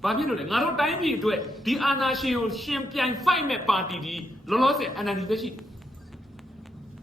ဘာဖြစ်လို့လဲငါတို့တိုင်းပြည်အတွက်ဒီအာဏာရှင်ကိုရှင်ပြိုင် fight မဲ့ပါတီဒီလောလောဆယ် NLD ပဲရှိတယ်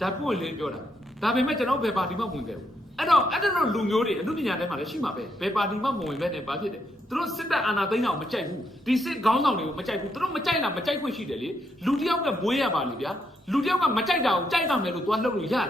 ဒါပွင့်လင်းပြောတာဒါပေမဲ့ကျွန်တော်ဘယ်ပါတီမှမဝင်ခဲ့ဘူးအဲ့တော့အဲ့တော့လူမျိုးတွေအမှုပညာထဲမှာလည်းရှိမှာပဲဘယ်ပါတီမှမဝင်ပဲနဲ့ဘာဖြစ်တယ်သူတို့စစ်တပ်အာဏာသိမ်းတာကိုမကြိုက်ဘူးဒီစစ်ခေါင်းဆောင်တွေကိုမကြိုက်ဘူးသူတို့မကြိုက်လားမကြိုက်ခွင့်ရှိတယ်လေလူတစ်ယောက်ကမွေးရပါလေဗျာလူတစ်ယောက်ကမကြိုက်တာကိုကြိုက်တာမယ်လို့သွားလုပ်လို့ရတယ်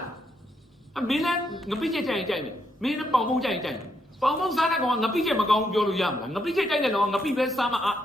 အမင်းလည်းငပိချက်ကြိုက်ရင်ကြိုက်မယ်မင်းလည်းပေါင်ပုံးကြိုက်ရင်ကြိုက်မယ် ပေါင်ပုံးစားတဲ့ကောင်ကငပိချက်မကောင်းဘူးပြောလို့ရမလားငပိချက်ကြိုက်တဲ့ကောင်ကငပိပဲစားမအား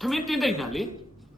ထမင်းတင်းတိတ်တာလေ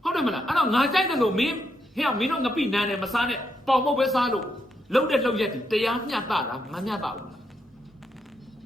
ဟုတ်တယ်မလားအဲ့တော့ငါကြိုက်တယ်လို့မင်းဟဲ့မင်းတို့ငပိနန်းတယ်မစားနဲ့ပေါင်ပုံးပဲစားလို့လုံးတဲ့လောက်ရက်ဒီတရားမျှတတာမမျှတဘူး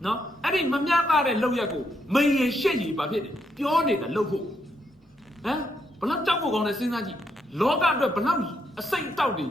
နော်အဲ့ဒီမမျှတတဲ့လောက်ရက်ကိုမိန်ရင်ရှက်ကြီးပါဖြစ်တယ်ပြောနေတာလောက်ဖို့ဟမ်ဘလောက်ကြောက်ဖို့ကောင်းလဲစဉ်းစားကြည့်လောကအတွက်ဘလောက်အစိတ်အတောက်တွေ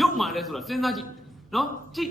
ရုပ်မာလဲဆိုတာစဉ်းစားကြည့်နော်ကြည့်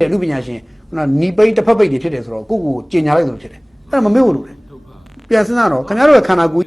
အမှုပညာရှင်ခုနနီပိတ်တစ်ဖက်ပိတ်တွေဖြစ်တယ်ဆိုတော့ကိုယ့်ကိုယ်ကျင်ညာလိုက်သလိုဖြစ်တယ်အဲ့ဒါမမေ့ဘူးလို့လေဒုက္ခပြန်စဉ်းစားတော့ခင်ဗျားတို့ရဲ့ခန္ဓာကိုယ်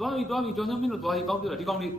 သွားပြီသွားပြီကျောင်းသားမင်းတို့သွားပြီကောင်းပြောတာဒီကောင်လေး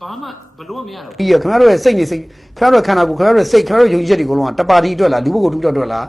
ဘာမှဘလို့မရတော့ဘူးပြီးရခင်ဗျားတို့ရဲ့စိတ်နေစိတ်ခင်ဗျားတို့ရဲ့ခန္ဓာကိုယ်ခင်ဗျားတို့ရဲ့စိတ်ခင်ဗျားတို့ယုံကြည်ချက်တွေကိုလုံးဝတပါတီအတွက်လားလူပုဂ္ဂိုလ်တူအတွက်လား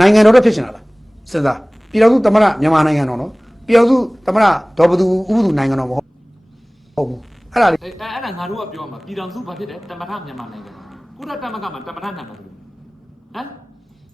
နိုင်ငံတော်အတွက်ဖြစ်ရှင်တာလားစဉ်းစားပြည်တော်စုသမရမြန်မာနိုင်ငံတော်နော်ပြည်တော်စုသမရဒေါ်ဘသူဥပဒုနိုင်ငံတော်မဟုတ်ဟုတ်ဘူးအဲ့ဒါလေးအဲ့အဲ့ဒါငါတို့ကပြောမှာပြည်တော်စုဘာဖြစ်တယ်တမထမြန်မာနိုင်ငံကုရတမကမှာတမထနာမှာဘူးဟ မ်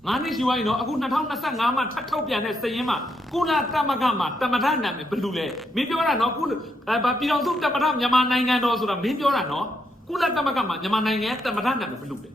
ငါနှစ်ရှိဝိုင်းနော်အခု2025မှာထပ်ထုတ်ပြန်တဲ့စည်ရင်းမှာကုလတမကမှာတမထနာမယ်ဘယ်လူလဲမင်းပြောတာနော်ကုလအဲဗာပြည်တော်စုတမထမြန်မာနိုင်ငံတော်ဆိုတာမင်းပြောတာနော်ကုလတမကမှာမြန်မာနိုင်ငံတမထနာမယ်ဘယ်လူလဲ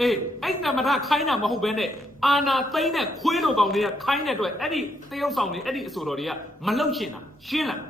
အေးအဲ့တမထခိုင်းတာမဟုတ်ဘဲနဲ့အာနာသိမ့်တဲ့ခွေးလိုကောင်တွေကခိုင်းတဲ့အတွက်အဲ့ဒီတရုပ်ဆောင်တွေအဲ့ဒီအဆိုတော်တွေကမလုံရှင်းတာရှင်းလား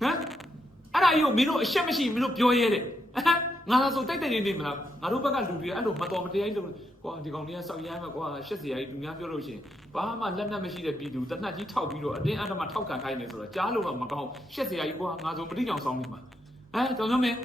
ဟမ်အဲ့ဒါကြီးကိုမင်းတို့အရှက်မရှိမင်းတို့ပြောရဲတယ်ဟမ် ငါလာဆိုတိတ်တိတ်နေနေမလားငါတို့ဘက်ကလူတွေအဲ့လိုမတော်မတရားကြီးလို့ကွာဒီကောင်တွေကစောက်ရိုင်းမှာကွာရှက်စရာကြီးသူများပြောလို့ရှိရင်ဘာမှလက်နက်မရှိတဲ့ပြည်သူတနတ်ကြီးထောက်ပြီးတော့အတင်းအဓမ္မထောက်ခံခိုင်းနေဆိုတော့ကြားလို့တော့မကောင်းရှက်စရာကြီးကွာငါဆိုပဋိကြောင်ဆောင်နေမှာဟမ်ကြောင်ကြောင်မင်း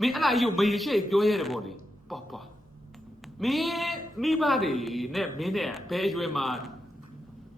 မင်းအဲ့ဒါကြီးကိုမေးရှိပြောရတယ်ပေါ့လေပေါ့ပေါ့မင်းမိဘတွေနဲ့မင်းနဲ့ဘယ်အရွယ်မှာ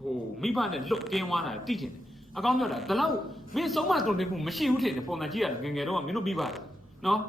ဟိုမိဘနဲ့လွတ်ကင်းသွားတာတိကျင်တယ်အကောင်းပြောတာဒါတော့မင်းဆုံးမတုံနေမှုမရှိဘူးထင်တယ်ပုံစံကြည့်ရတယ်ငယ်ငယ်တော့ကမင်းတို့မိဘတယ် နော်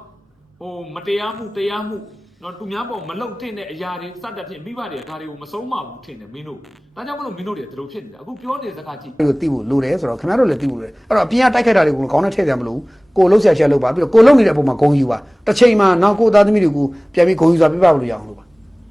ဟိုမတရားမှုတရားမှုတော့သူများပေါ်မလုံတဲ့တဲ့အရာတွေစတတ်ဖြစ်မိဘတွေဒါတွေကိုမဆုံးမဘူးထင်တယ်မင်းတို့ဒါကြောင့်မလို့မင်းတို့တွေဒီလိုဖြစ်နေတာအခုပြောနေတဲ့စကားကြည့်ကိုသိဖို့လိုတယ်ဆိုတော့ခင်ဗျားတို့လည်းသိဖို့လိုတယ်အဲ့တော့အပြင်ကတိုက်ခိုက်တာတွေကိုကောင်းတဲ့ထည့်ကြမလို့ကိုလှုပ်ရှားချက်လှုပ်ပါပြီးတော့ကိုလှုပ်နေတဲ့အပေါ်မှာဂုံယူပါတစ်ချိန်မှာနောက်ကိုသားသမီးတွေကိုပြန်ပြီးဂုံယူစွာပြပလို့ရအောင်လို့ပါ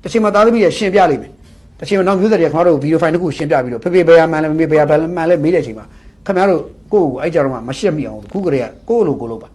တစ်ချိန်မှာသားသမီးတွေရှင်းပြလိမ့်မယ်တစ်ချိန်မှာနောက်မျိုးဆက်တွေကခင်ဗျားတို့ဗီဒီယိုဖိုင်တစ်ခုရှင်းပြပြီးတော့ဖေဖေဘယ်ဟာမှန်လဲမမေဘယ်ဟာမှန်လဲမေးတဲ့အချိန်မှာခင်ဗျားတို့ကိုယ့်ကိုအဲ့ကြတော့မှမရှက်မိအောင်ခုကလေးကကိုယ့်လိုကိုလုပ်ပါ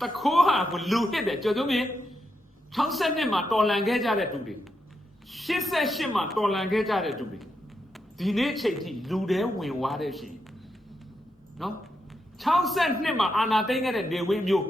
တ ခိုးဟာကိုလူဟစ်တယ်ကြော်ကြုံမြင်62မှာတော်လန်ခဲ့ကြတဲ့သူတွေ88မှာတော်လန်ခဲ့ကြတဲ့သူတွေဒီနေ့ချိန်ထိလူတဲဝင်သွားတဲ့ရှင်နော်62မှာအာနာသိမ့်ခဲ့တဲ့နေဝင်းမျိုး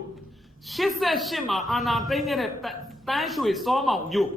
88မှာအာနာသိမ့်ခဲ့တဲ့တတန်းရွှေစောမောင်မျိုး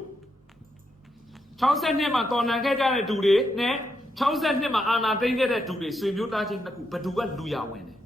62မှာတော်လန်ခဲ့ကြတဲ့သူတွေနဲ့62မှာအာနာသိမ့်ခဲ့တဲ့သူတွေဆွေမျိုးသားချင်းနှစ်ခုဘယ်သူကလူရဝင်တယ်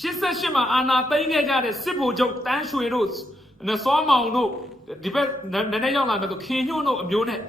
88မှာအာနာသိမ်းခဲ့ကြတဲ့စစ်ဗိုလ်ချုပ်တန်းရွှေတို့နစောမောင်တို့ဒီဘက်နည်းနည်းရောက်လာမယ်ဆိုခင်ညွန့်တို့အမျိုးနဲ့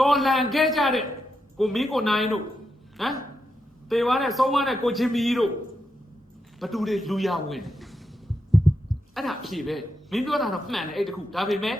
တော်လန်ခဲ့ကြတဲ့ကိုမင်းကိုနိုင်တို့ဟမ်တေဝါနဲ့ဆုံးဝါနဲ့ကိုချင်းမီတို့ဘသူတွေလူရဝင်တယ်အဲ့ဒါအဖြေပဲမင်းပြောတာတော့မှန်တယ်အဲ့တခုဒါပေမဲ့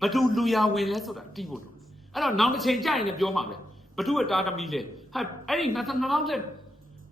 ဘသူလူရဝင်လဲဆိုတာတိဖို့လို့အဲ့တော့နောက်တစ်ချိန်ကြာရင်လည်းပြောမှာပဲဘသူကတားသမီးလဲဟာအဲ့ဒီ2000 2000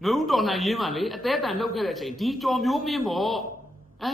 နွေဦးတော်လှန်ရေးမှာလေအသေးအတန်လောက်ခဲ့တဲ့အချိန်ဒီကြော်မျိုးမင်းပေါ့အဲ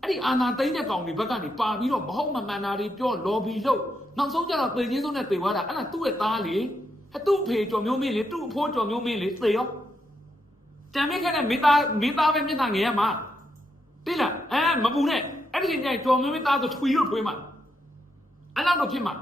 အဲ့ဒီအာနာသိမ့်တဲ့ကောင်တွေဘက်ကနေပါပြီးတော့မဟုတ်မမှန်တာတွေပြောလော်ဘီလုပ်နောက်ဆုံးကျတော့ပေချင်းဆုံးနဲ့တေသွားတာအဲ့ဒါသူ့ရဲ့သားလေအသူ့အဖေကြော်မျိုးမင်းလေသူ့အဖိုးကြော်မျိုးမင်းလေသေရောတံမိခဲ့တဲ့မိသားမိသားပဲမျက်နှာငယ်ရမှာတိလားအဲမပူနဲ့အဲ့ဒီချိန်ကျရင်ကြော်မျိုးမင်းသားဆိုထွေလို့ထွေးမှာအဲ့လောက်တော့ဖြစ်မှာ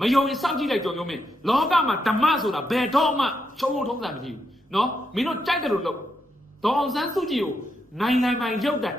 မယုံရင်စောင့်ကြည့်လိုက်ကြော်မျိုးမင်းလောကမှာဓမ္မဆိုတာဘယ်တော့မှချုံးဖို့ထုံးစံမရှိဘူးနော်မင်းတို့ကြိုက်တယ်လို့လုပ်ဒေါအောင်ဆန်းစုကြည်ကိုနိုင်နိုင်ပိုင်ရုပ်တယ်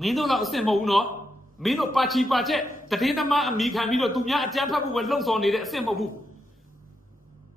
မင်းတို့တော့အစ်စ်မဟုတ်ဘူးနော်မင်းတို့ပါချီပါချက်တည်င်းသမားအမိခံပြီးတော့သူများအကြမ်းဖက်ဖို့ပဲလှုံ့ဆော်နေတဲ့အစ်စ်မဟုတ်ဘူး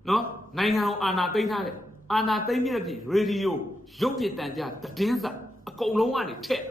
နော်နိုင်ငံကိုအာဏာသိမ်းထားတယ်အာဏာသိမ်းပြီးတဲ့ပြင်ရေဒီယိုရုပ်ပြတန်ကြတည်င်းစာအကုန်လုံးကနေထက်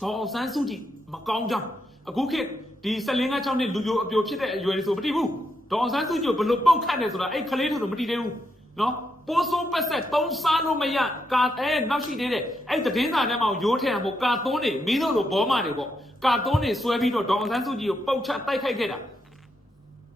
ဒေါအောင်ဆန်းစုကြည်မကောင်းကြောင်းအခုခေတ် ဒီ14 6နှစ်လူပြိုအပြိုဖြစ်တဲ့အရွယ်တွေဆိုမတည်ဘူးဒေါအောင်ဆန်းစုကြည်ကိုဘယ်လိုပုတ်ခတ်နေဆိုတာအဲ့ကလေးတို့မတည်သေးဘူးနော်ပိုးစိုးပက်ဆက်သုံးစားလို့မရကာအဲနောက်ရှိသေးတယ်အဲ့တည်င်းစာထဲမှာရိုးထည့်အောင်ကာသွန်းနေမင်းတို့လိုဘောမတွေပေါ့ကာသွန်းနေဆွဲပြီးတော့ဒေါအောင်ဆန်းစုကြည်ကိုပုတ်ချတိုက်ခိုက်ခဲ့တာ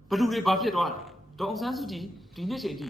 ဘယ်သူတွေဘာဖြစ်သွားလဲဒေါအောင်ဆန်းစုကြည်ဒီနေ့ချိန်ထိ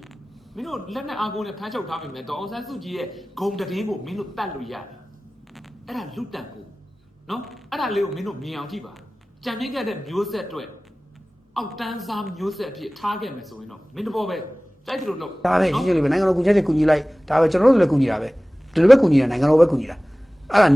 မင်းတို့လက်နဲ့အားကိုးနဲ့ဖမ်းချုပ်ထားပြီမဲ့ဒေါအောင်ဆန်းစုကြည်ရဲ့ဂုံတည်င်းကိုမင်းတို့တတ်လို့ရတယ်အဲ့ဒါလူတန်ကိုနော်အဲ့ဒါလေးကိုမင်းတို့မြင်အောင်ကြည့်ပါ ကြံမြင့်ခဲ့တဲ့မျိုးဆက်အတွက်အောက်တန်းစားမျိုးဆက်အဖြစ်ထားခဲ့မယ်ဆိုရင်တော့မင်းတဘောပဲတိုက်တယ်လို့လုပ်ဒါပဲရှင်းရှင်းလေးပဲနိုင်ငံတော်ကူညီချက်ကူညီလိုက်ဒါပဲကျွန်တော်တို့လည်းကူညီတာပဲဒီလိုပဲကူညီတာနိုင်ငံတော်ပဲကူညီတာအဲ့ဒါ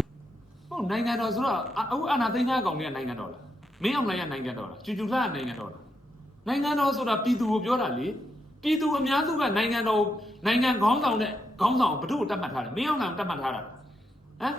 ဟုတ်နိုင်ငံတော်ဆိုတော့အအခုအာနာသိန်းသားကောင်တွေကနိုင်ငံတော်လားမင်းအောင်လှိုင်ကနိုင်ငံတော်လားကျူကျူလှကနိုင်ငံတော်လားနိုင်ငံတော်ဆိုတာပြည်သူကိုပြောတာလေပြည်သူအများစုကနိုင်ငံတော်နိုင်ငံခေါင်းဆောင်နဲ့ခေါင်းဆောင်ဘု து ကိုတတ်မှတ်ထားတယ်မင်းအောင်လှိုင်ကိုတတ်မှတ်ထားတာဟမ်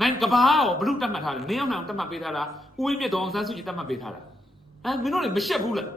နိုင်ကဘာရောဘု து တတ်မှတ်ထားတယ်မင်းအောင်လှိုင်ကိုတတ်မှတ်ပေးထားတာဦးဝင်းမြင့်တော်အောင်ဆန်းစုကြည်တတ်မှတ်ပေးထားတာဟမ်မင်းတို့တွေမရှက်ဘူးလား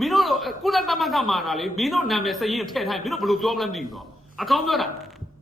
မင်းတို့ကုလသမဂ္ဂမှာတာလေမင်းတို့နာမည်စရင်ထည့်ထားရင်မင်းတို့ဘယ်လိုပြောမလဲမသိဘူးတော့အကောင်းပြောတာ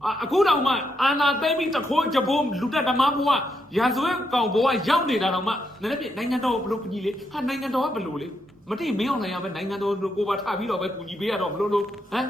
အအခုတောင်မှအာနာသိမ့်ပြီးတခိုးကြဘိုးလူတက်ဓမ္မဘဝရာဇဝဲကောင်ဘဝရောက်နေတာတောင်မှနည်းနည်းပြနိုင်ငံတော်ကိုဘယ်လိုကူညီလေဟာနိုင်ငံတော်ကဘယ်လိုလေမတိမင်းအောင်နိုင်ရပဲနိုင်ငံတော်ကိုပါထားပြီးတော့ပဲကူညီပေးရတော့ဘလို့လို့ဟမ်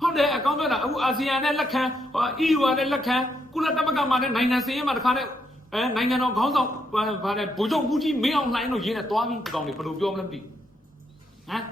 ဟုတ်တယ်အကောင်းပြောတာအခုအာဆီယံနဲ့လက်ခံဟော EU နဲ့လက်ခံ ကုလသမဂ္ဂမှာနဲ့နိုင်ငံစည်းရင်မှာတခါနဲ့အဲနိုင်ငံတော်ခေါင်းဆောင်ဗါတဲ့ဗိုလ်ချုပ်မှုကြီးမင်းအောင်လှိုင်တို့ရင်းနဲ့တွားပြီးကောင်တွေဘယ်လိုပြောမလဲမသိဟမ်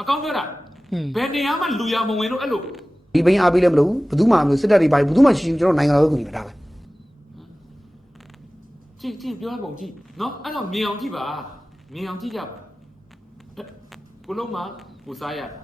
အကောင်းပြောတာဘယ်နေရာမှာလူရမဝင်လို့အဲ့လိုဒီဘိန်းအားပေးလည်းမလုပ်ဘူးဘယ်သူမှမလုပ်စစ်တပ်တွေဘာဘယ်သူမှရှိဘူးကျွန်တော်နိုင်ငံတော်ပဲကူညီမှာဒါပဲကြည့်ကြည့်ပြောရပုံကြည့်နော်အဲ့တော့မြင်အောင်ကြည့်ပါမြင်အောင်ကြည့်ကြပါကိုလုံးမကိုစားရတာ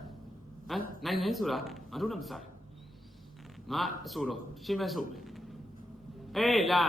ဟမ်နိုင်ငံရေးဆိုတာငါတို့လည်းမစားငါအဆိုတော့ရှင်းမဲဆိုမယ် အေးလာ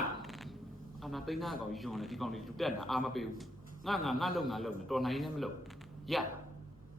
အနာသိန်းသားကောင်ယွန်တယ်ဒီကောင်တွေလူတက်တာအာမပေးဘူးငါငါငါလုံငါလုံတော်နိုင်လည်းမလုံရ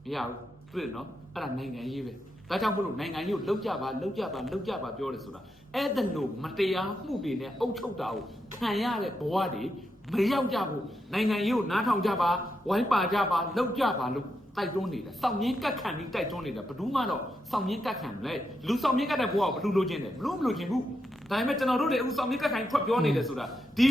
မရဘူးတွေ့နော်အဲ့ဒါနိုင်ငံရေးပဲဒါကြောင့်မလို့နိုင်ငံရေးကိုလှုပ်ကြပါလှုပ်ကြပါလှုပ်ကြပါပြောတယ်ဆိုတာအဲ့ဒါလို့မတရားမှုတွေနဲ့အုပ်ချုပ်တာကိုခံရတဲ့ဘဝတွေမရောက်ကြဘူးနိုင်ငံရေးကိုနားထောင်ကြပါဝိုင်းပါကြပါလှုပ်ကြပါလို့တိုက်တွန်းနေတယ်စောင့်မြင်းကတ်ခံပြီးတိုက်တွန်းနေတယ်ဘယ်သူမှတော့စောင့်မြင်းကတ်ခံမလဲလူစောင့်မြင်းကတ်တဲ့ဘဝကိုဘယ်သူလိုချင်တယ်ဘလို့မလိုချင်ဘူး ဒါပေမဲ့ကျွန်တော်တို့တွေအခုစောင့်မြင်းကတ်ခံထွက်ပြောနေတယ်ဆိုတာဒီ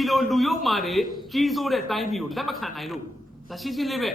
လိုလူယုံမာတွေကြီးစိုးတဲ့တိုင်းပြည်ကိုလက်မခံနိုင်လို့ဒါရှင်းရှင်းလေးပဲ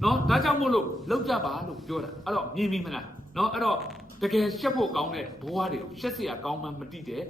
เนาะဒါကြောင့်မို့လို့လောက်ကြပါလို့ပြောတာအဲ့တော့မြင်ပြီမလားเนาะအဲ့တော့တကယ်ရှက်ဖို့ကောင်းတဲ့ဘဝတွေကိုရှက်เสียကောင်းမှမတိတဲ့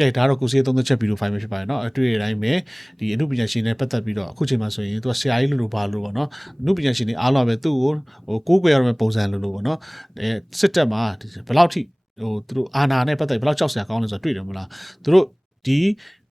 ကဲဒါတော့ကိုစီသုံးသက်ချက်ဗီဒီယိုဖိုင်ပဲဖြစ်ပါတယ်เนาะအတွေ့အတိုင်းပဲဒီအမှုပညာရှင်တွေပတ်သက်ပြီးတော့အခုချိန်မှာဆိုရင်သူကဆရာကြီးလို့လို့ပါလို့ပေါ့เนาะအမှုပညာရှင်တွေအားလုံးပဲသူ့ကိုဟိုကိုးကွယ်ရမယ့်ပုံစံလို့လို့ပေါ့เนาะအဲစစ်တပ်မှာဒီဘယ်လောက်ထိ ဟိုသူတို့အာနာနဲ့ပတ်သက်ဘယ်လောက်ကြောက်စရာကောင်းလဲဆိုတော့တွေ့တယ်မလားသူတို့ဒီ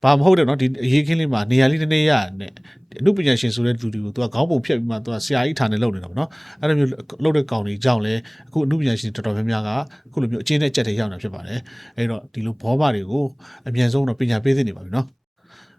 ဘာမဟုတ်တယ်နော်ဒီအရေးခင်းလေးမှာနေရာလေးနည်းနည်းရနဲ့အမှုပညာရှင်ဆိုတဲ့လူတွေကိုသူကခေါင်းပုံဖြတ်ပြီးမှသူကဆရာကြီးထားနေလုပ်နေတာပေါ့နော်အဲ့လိုမျိုးလုပ်တဲ့ကောင်တွေကြောင့်လဲအခုအမှုပညာရှင်တော်တော်များများကအခုလိုမျိုးအချင်းနဲ့ကြက်တွေရောက်နေတာဖြစ်ပါတယ်အဲ့တော့ဒီလိုဘောမတွေကိုအမြန်ဆုံးတော့ပညာပေးသင့်နေပါပြီနော်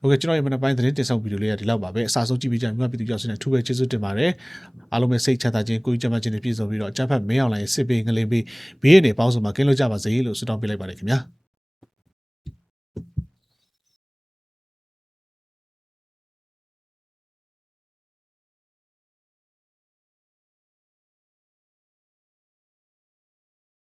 โอเคကျွန်တော်ရဲ့မနက်ပိုင်းသတင်းတင်ဆောင်ဗီဒီယိုလေးကဒီလောက်ပါပဲအစားဆုံးကြည့်ပေးကြမြန်မာပြည်သူကြောက်စင်းနဲ့ထူပဲကျေးဇူးတင်ပါတယ်အားလုံးပဲစိတ်ချမ်းသာခြင်းကိုယ်ကြီးကျန်းမာခြင်းနဲ့ပြည့်စုံပြီးတော့အကြမ်းဖက်မင်းအောင်လိုင်းစစ်ပေးငလင်းပေးဘေးရည်နေပေါင်းစုံမှာကင်းလို့ကြပါစေလို့ဆုတောင်းပေးလိုက်ပါတယ်ခင်ဗျာ